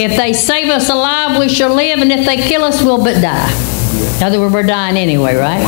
If they save us alive, we shall live, and if they kill us, we'll but die. In other words, we're dying anyway, right?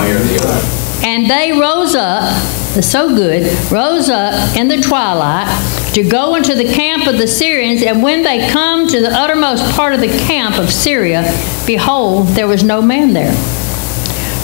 And they rose up, so good, rose up in the twilight to go into the camp of the Syrians. And when they come to the uttermost part of the camp of Syria, behold, there was no man there.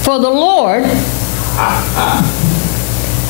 For the Lord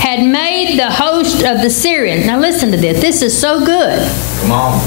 had made the host of the Syrians. Now listen to this. This is so good. Come on.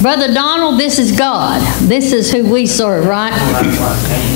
Brother Donald, this is God. This is who we serve, right?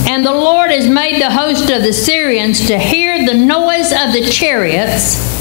And the Lord has made the host of the Syrians to hear the noise of the chariots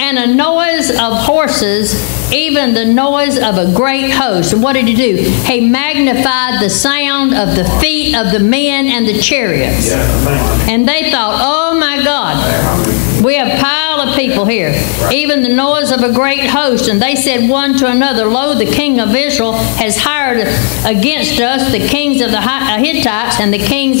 and a noise of horses, even the noise of a great host. And what did he do? He magnified the sound of the feet of the men and the chariots. And they thought, oh my God, we have power of people here, even the noise of a great host. And they said one to another, Lo, the king of Israel has hired against us the kings of the Hittites and the kings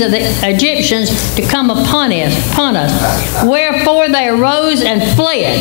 of the Egyptians to come upon us. Upon us. Wherefore they arose and fled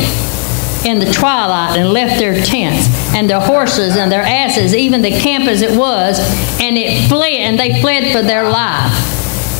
in the twilight and left their tents and their horses and their asses, even the camp as it was, and it fled, and they fled for their life.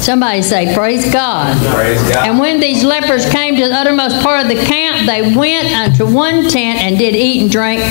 Somebody say, Praise God. Praise God. And when these lepers came to the uttermost part of the camp, they went unto one tent and did eat and drink.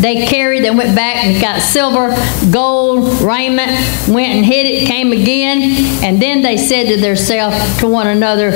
They carried, they went back and got silver, gold, raiment, went and hid it, came again. And then they said to themselves, to one another,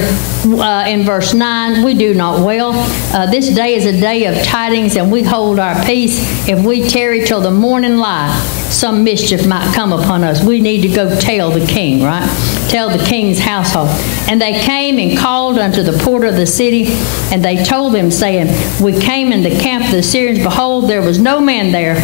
uh, in verse 9, we do not well. Uh, this day is a day of tidings, and we hold our peace. If we tarry till the morning light, some mischief might come upon us. We need to go tell the king, right? Tell the king's household. And they came and called unto the porter of the city, and they told them, saying, We came in the camp of the Syrians. Behold, there was no man there,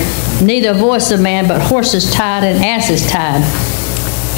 neither voice of man, but horses tied and asses tied,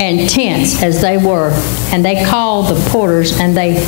and tents as they were. And they called the porters, and they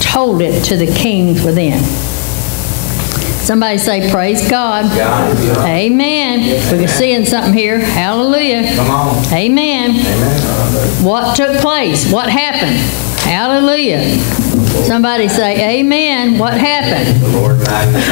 told it to the kings within. Somebody say, Praise God. God. Amen. We're seeing something here. Hallelujah. Come on. Amen. Amen. What took place? What happened? Hallelujah. Somebody say, Amen. What happened?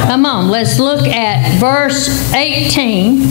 Come on, let's look at verse 18.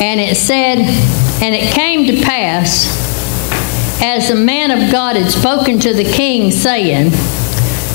And it said, And it came to pass, as the man of God had spoken to the king, saying,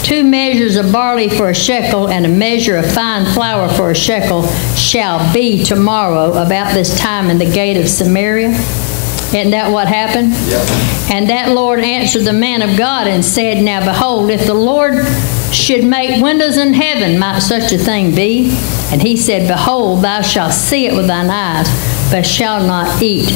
Two measures of barley for a shekel and a measure of fine flour for a shekel shall be tomorrow about this time in the gate of Samaria. Isn't that what happened? Yep. And that Lord answered the man of God and said, Now behold, if the Lord should make windows in heaven, might such a thing be? And he said, Behold, thou shalt see it with thine eyes, but shalt not eat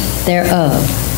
thereof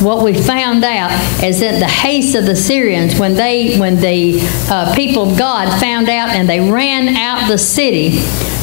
what we found out is that the haste of the Syrians, when they, when the uh, people of God found out and they ran out the city,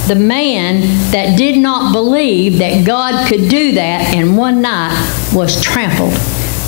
the man that did not believe that God could do that in one night was trampled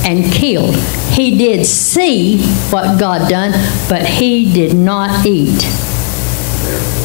and killed. He did see what God done, but he did not eat.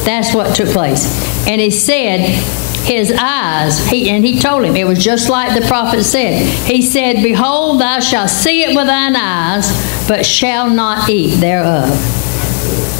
That's what took place. And he said, his eyes, he, and he told him, it was just like the prophet said. He said, Behold, thou shalt see it with thine eyes, but shall not eat thereof.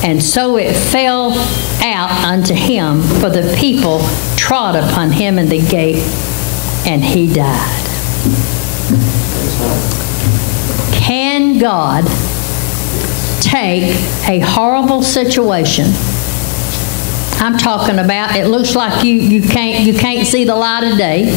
And so it fell out unto him, for the people trod upon him in the gate, and he died. Can God take a horrible situation? I'm talking about, it looks like you, you can't you can't see the light of day.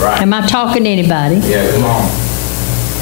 Right. Am I talking to anybody? Yeah, come on.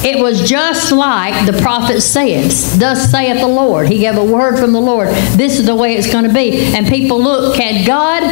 It was just like the prophet says, Thus saith the Lord. He gave a word from the Lord. This is the way it's going to be. And people look, can God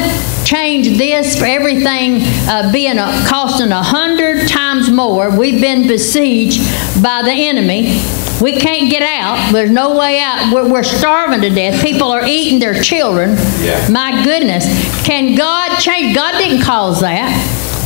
change this for everything uh, being a, costing a hundred times more? We've been besieged by the enemy. We can't get out. There's no way out. We're, we're starving to death. People are eating their children. Yeah. My goodness. Can God change? God didn't cause that.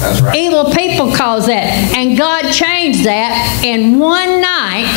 That's right. Evil people cause that. And God changed that in one night.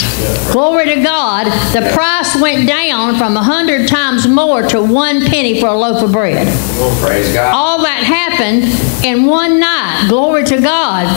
Glory to God. The price went down from a hundred times more to one penny for a loaf of bread. Well, praise God. All that happened in one night. Glory to God.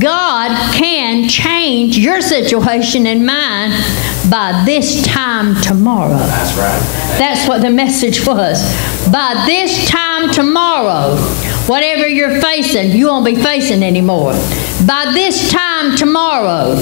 God can change your situation and mine by this time tomorrow. That's right. That's what the message was. By this time tomorrow, whatever you're facing, you won't be facing anymore. By this time tomorrow,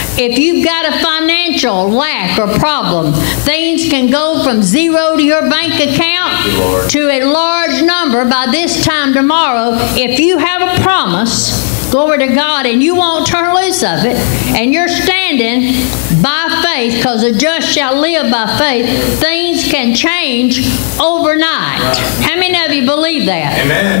if you've got a financial lack or problem, things can go from zero to your bank account to a large number by this time tomorrow. If you have a promise, glory to God, and you won't turn loose of it, and you're standing by faith, because the just shall live by faith, things can change overnight. How many of you believe that? Amen.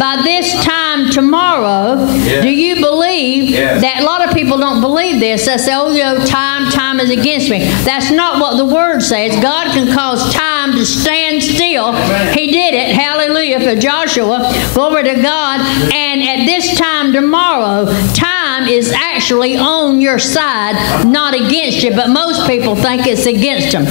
By this time tomorrow, Yeah. do you believe that a lot of people don't believe this? They say, oh, you know, time, time is against me. That's not what the word says. God can cause time to stand still. He did it, hallelujah, for Joshua. Glory to God. And at this time tomorrow, time is actually on your side, not against you. But most people think it's against them.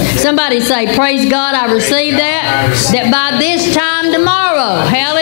Somebody say, Praise God, I received that. That by this time tomorrow, hallelujah.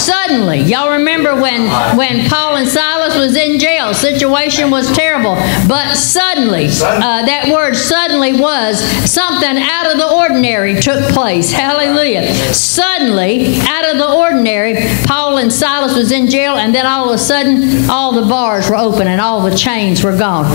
Suddenly, y'all remember when when Paul and Silas was in jail, situation was terrible. But suddenly, uh, that word suddenly was something out of the ordinary took place. Hallelujah. Suddenly, out of the ordinary, Paul and Silas was in jail, and then all of a sudden, all the bars were open and all the chains were gone.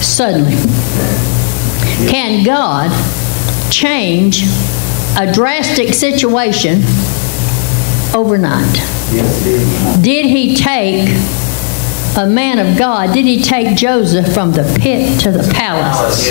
Suddenly. Can God change a drastic situation overnight? Did he take a man of God? Did he take Joseph from the pit to the palace?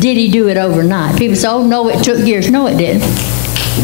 Did he do it overnight? People say, oh, no, it took years. No, it didn't.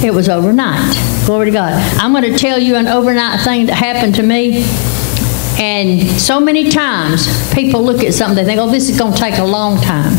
It was overnight. Glory to God. I'm going to tell you an overnight thing that happened to me. And so many times people look at something, they think, oh, this is going to take a long time.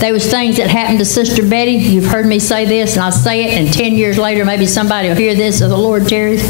There was things that happened to Sister Betty. You've heard me say this, and I'll say it, and 10 years later, maybe somebody will hear this of the Lord tarries,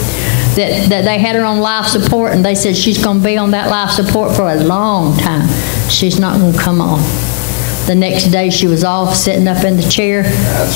that, that they had her on life support, and they said she's going to be on that life support for a long time. She's not going to come on. The next day, she was off, sitting up in the chair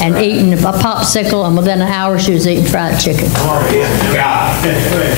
and eating a popsicle, and within an hour, she was eating fried chicken.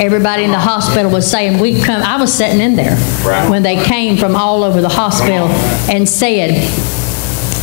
Everybody in the hospital was saying, we come, I was sitting in there Right. when they came from all over the hospital and said,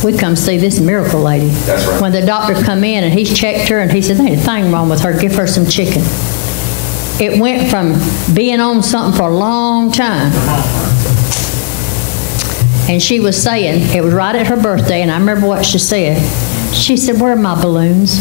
we come see this miracle lady. That's right. When the doctor come in and he's checked her and he said, there ain't a thing wrong with her, give her some chicken. It went from being on something for a long time. And she was saying, it was right at her birthday, and I remember what she said. She said, where are my balloons?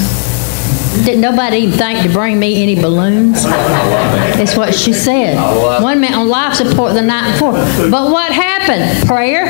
Didn't nobody even think to bring me any balloons? That's what she said. One minute on life support the night before. But what happened? Prayer.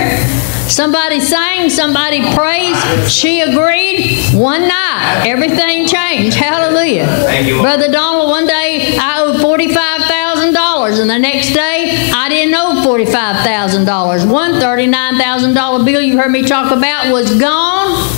Somebody sang, somebody praised. She agreed. One night, everything changed. Hallelujah. Thank you, Lord. Brother Donald, one day I owed $45,000, and the next day I didn't owe $45,000. One $39,000 bill you heard me talk about was gone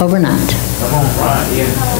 overnight.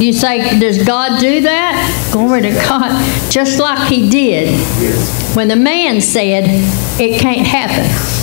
You say, does God do that? Glory to God. Just like He did when the man said, it can't happen.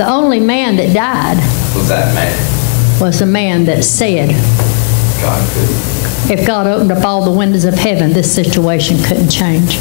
The only man that died Was that man? was the man that said, God could. if God opened up all the windows of heaven, this situation couldn't change.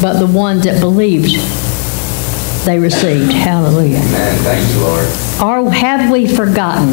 But the ones that believed, they received. Hallelujah. Amen. thank you, Lord. Or have we forgotten?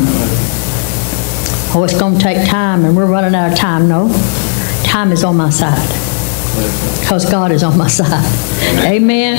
Oh, it's going to take time and we're running out of time. No, time is on my side. Because God is on my side. Amen.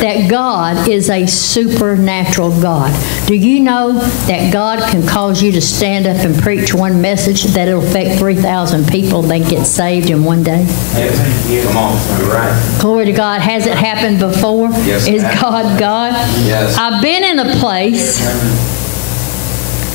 That God is a supernatural God. Do you know that God can cause you to stand up and preach one message that will affect 3,000 people they get saved in one day? Yes. Come on, you're right. Glory to God. Has it happened before? Yes, Is. God God? Yes. I've been in a place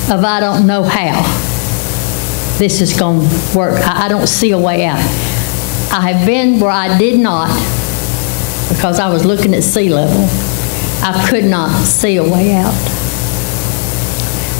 of I don't know how this is going to work. I, I don't see a way out. I have been where I did not, because I was looking at sea level, I could not see a way out.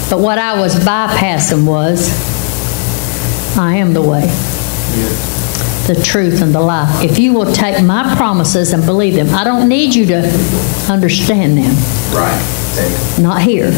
But what I was bypassing was, I am the way, the truth, and the life. If you will take my promises and believe them, I don't need you to understand them, Right. Not here,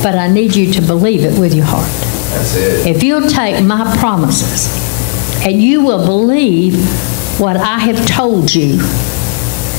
but I need you to believe it with your heart. That's it. If you'll take my promises and you will believe what I have told you,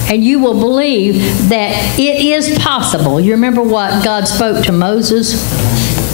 and you will believe that it is possible. You remember what God spoke to Moses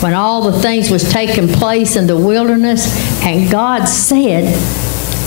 when all the things was taking place in the wilderness, and God said,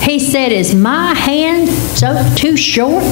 He said, "Is my hand so too short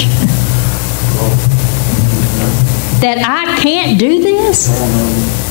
that I can't do this?"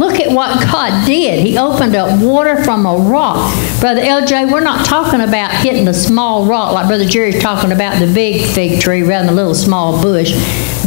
Look at what God did. He opened up water from a rock. Brother LJ, we're not talking about hitting a small rock like Brother Jerry's talking about the big fig tree rather the little small bush.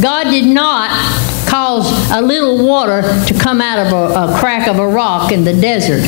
God did not cause a little water to come out of a, a crack of a rock in the desert.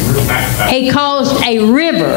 He caused a river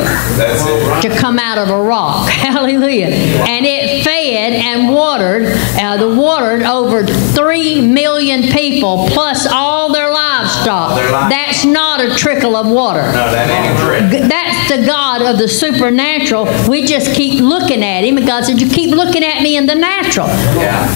to come out of a rock. Hallelujah. And it fed and watered, uh, the watered over 3 million people plus all their livestock. Livestock. That's not a trickle of water. No, that ain't a trick. That's the God of the supernatural. We just keep looking at him. And God said, You keep looking at me in the natural. Yeah.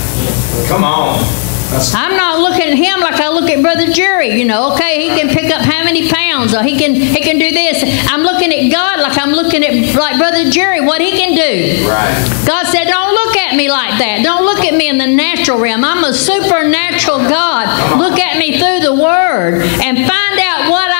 Come on. I'm not looking at him like I look at Brother Jerry, you know, okay, he can pick up how many pounds or he can he can do this. I'm looking at God like I'm looking at like Brother Jerry, what he can do. Right. God said, Don't look at me like that. Don't look at me in the natural realm. I'm a supernatural God. Look at me through the Word and find out what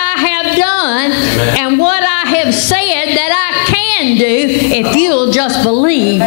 if you'll just believe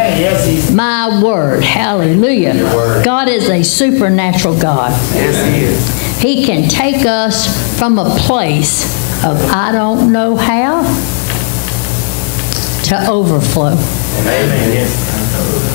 my Word. Hallelujah. God is a supernatural God. Yes, He is. He can take us from a place of I don't know how to overflow.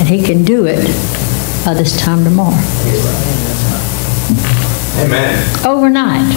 And He can do it by this time tomorrow. Amen. Overnight,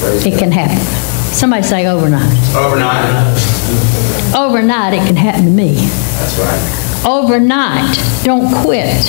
Praise it can happen. Somebody say overnight. Overnight. Overnight, it can happen to me. That's right. Overnight, don't quit.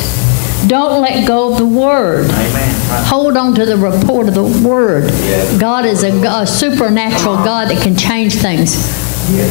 Don't let go of the word. Amen. Hold on to the report of the word. Yes. God is a, a supernatural God that can change things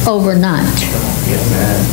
overnight. Amen.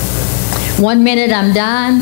One minute I'm dying,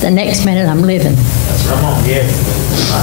the next minute I'm living.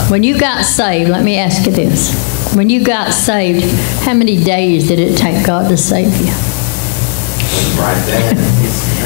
When you got saved, let me ask you this. When you got saved, how many days did it take God to save you? Right.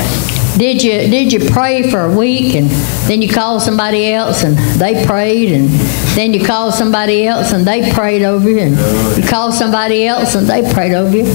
Did you did you pray for a week and then you called somebody else and they prayed and then you called somebody else and they prayed over you and you called somebody else and they prayed over you?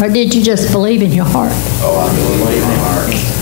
Or did you just believe in your heart? Oh, I believe in my heart.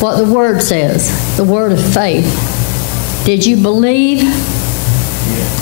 What the word says, the word of faith. Did you believe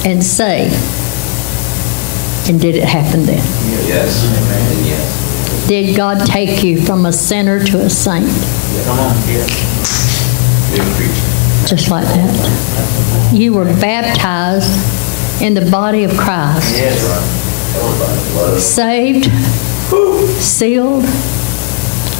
and say? And did it happen then? Yes. Yes. Did God take you from a sinner to a saint? Big preacher. just like that. You were baptized in the body of Christ, Yes. saved, sealed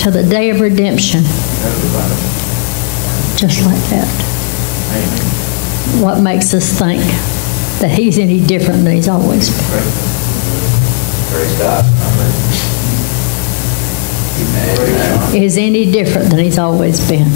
to the day of redemption, just like that. What makes us think that He's any different than He's always been? Praise God. Amen. Is any different than He's always been?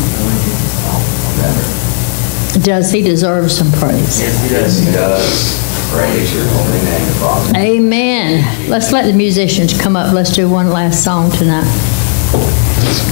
Does He deserve some praise? Yes, he does. Praise your holy name, Father. Amen. Let's let the musicians come up. Let's do one last song tonight.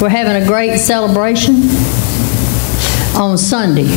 We're having a great celebration on Sunday.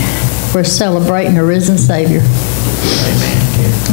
We're celebrating a risen Savior.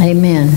Amen.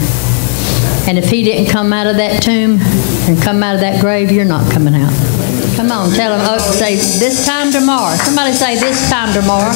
And if he didn't come out of that tomb and come out of that grave, you're not coming out. Come on, tell them. Oh, say this time tomorrow. Somebody say this time tomorrow.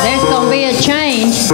There's to be a change.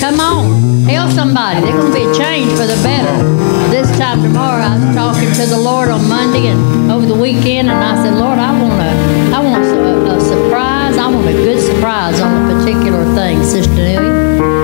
Come on, tell somebody. There's to be a change for the better. This time tomorrow, I was talking to the Lord on Monday and over the weekend, and I said, Lord, I want a, I want a, a surprise. I want a good surprise on a particular thing, Sister Nelia.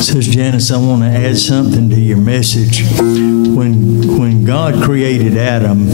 Says Janice, I want to add something to your message. When when God created Adam,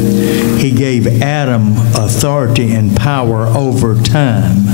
He gave Adam authority and power over time.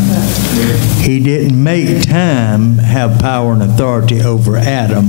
He didn't make time have power and authority over Adam.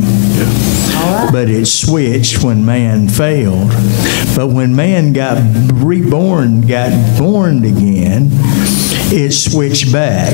But it switched when man failed. But when man got reborn, got born again, it switched back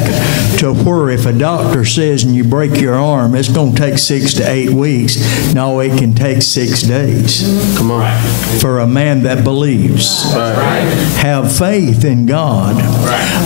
to where if a doctor says and you break your arm, it's going to take six to eight weeks. No, it can take six days Come on. for a man that believes. Have faith in God.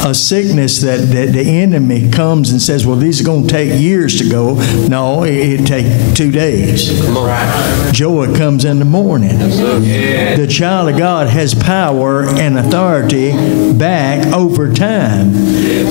A sickness that, that the enemy comes and says, well, these are going to take years to go. No, it, it take two days. Come on, Joy comes in the morning. The child of God has power and authority back over time.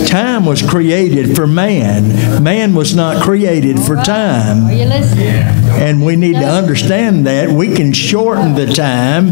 Time was created for man. Man was not created for time. And we need to understand that. We can shorten the time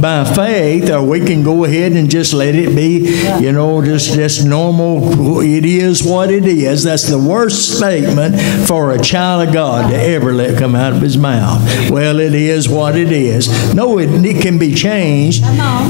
by faith, or we can go ahead and just let it be, you know, just, just normal. It is what it is. That's the worst statement for a child of God to ever let come out of his mouth. Well, it is what it is. No, it, it can be changed.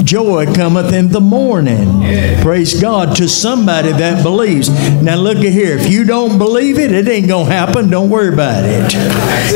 Joy cometh in the morning. Praise God to somebody that believes. Now, look at here. If you don't believe it, it ain't going to happen. Don't worry about it.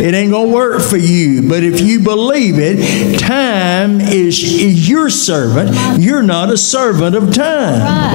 It ain't going to work for you. But if you believe it, time is, is your servant. You're not a servant of time.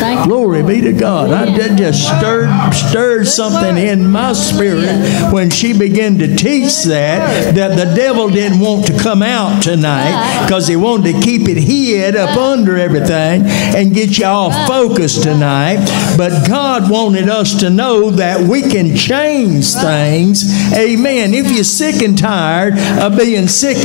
Right. Glory be to God. I that just stirred stirred something in my spirit when she began to teach that that the devil didn't want to come out tonight because he wanted to keep it hid up under everything and get you all focused tonight. But God wanted us to know that we can change things. Amen. If you're sick and tired of being sick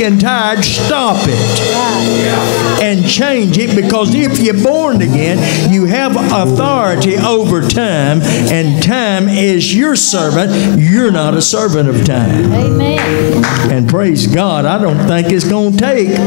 and tired, stop it and change it because if you're born again, you have authority over time, and time is your servant. You're not a servant of time. Amen. And praise God, I don't think it's going to take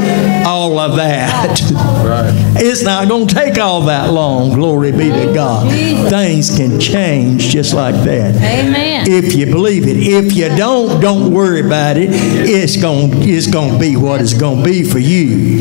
all of that. Right. It's not going to take all that long. Glory be to God. Things can change just like that. Amen. If you believe it. If you don't, don't worry about it. It's going it's going to be what it's going to be for you.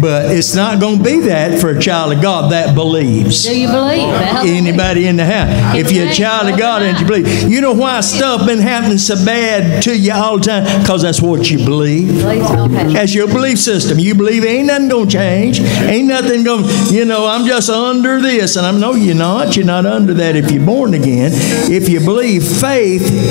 But it's not going to be that for a child of God that believes. Do you believe? Anybody in the house. If you're a child of God and you believe, you know why stuff been happening so bad to you all the time? Because that's what you believe. Please don't have- That's your belief system. You believe ain't nothing gonna change. Ain't nothing gonna, you know, I'm just under this. And I'm no, you're not. You're not under that if you're born again. If you believe faith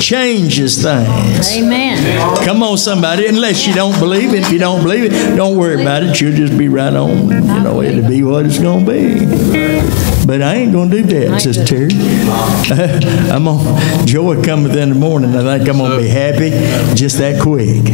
changes things. Amen. Come on, somebody. Unless you don't believe it, if you don't believe it, don't worry about it. You'll just be right on. You know, it'll be what it's gonna be. But I ain't gonna do that, Sister Terry. I'm gonna joy cometh in the morning. I think I'm gonna be happy just that quick.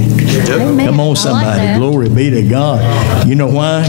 Amen. Come on, somebody. that. Glory be to God. You know why?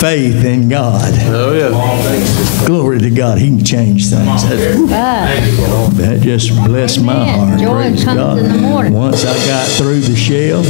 Faith in God. Oh, yeah. Glory to God. He can change things. That, that just blessed my heart. Joy Praise comes God. in the morning. Once I got through the shell,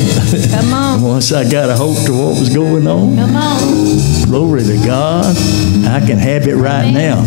Come on. once I got a hope to what was going on, come on. Glory to God, I can have it right now.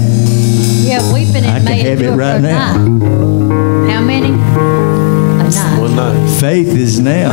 Yeah, weeping I and can made have it endure right for a now. night. How many? A night. One night. Faith is now.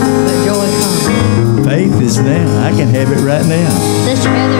But joy comes. Faith is now. I can have it right now.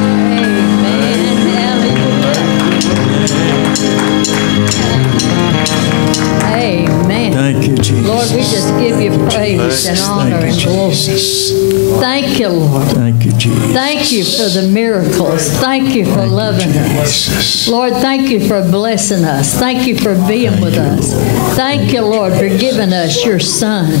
Thank you for the miracles. Thank you for loving us. Lord, you for blessing us. Thank you for being with us. Thank you, Lord, for giving us your Son.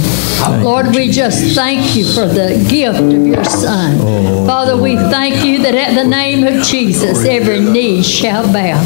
Lord, we just thank you for the gift of your Son. Father, we thank you that at the name of Jesus, every knee shall bow.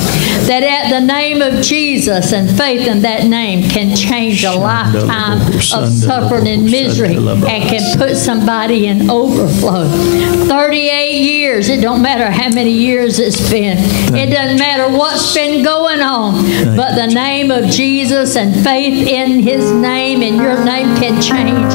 That at the name of Jesus and faith in that name can change a lifetime of suffering and misery and can put somebody in overflow. 38 years, it don't matter how many years it's been. It doesn't matter what's been going on. But the name of Jesus and faith in his name and your name can change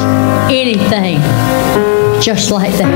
anything. Just like that.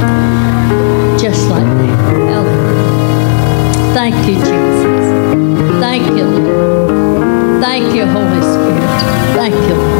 Hallelujah. Just like that. Hallelujah. Thank you, Jesus. Thank you, Lord. Thank you, Holy Spirit. Thank you,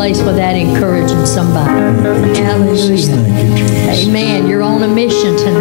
place without encouraging somebody. Hallelujah. Thank you, Jesus. Amen. You're on a mission tonight.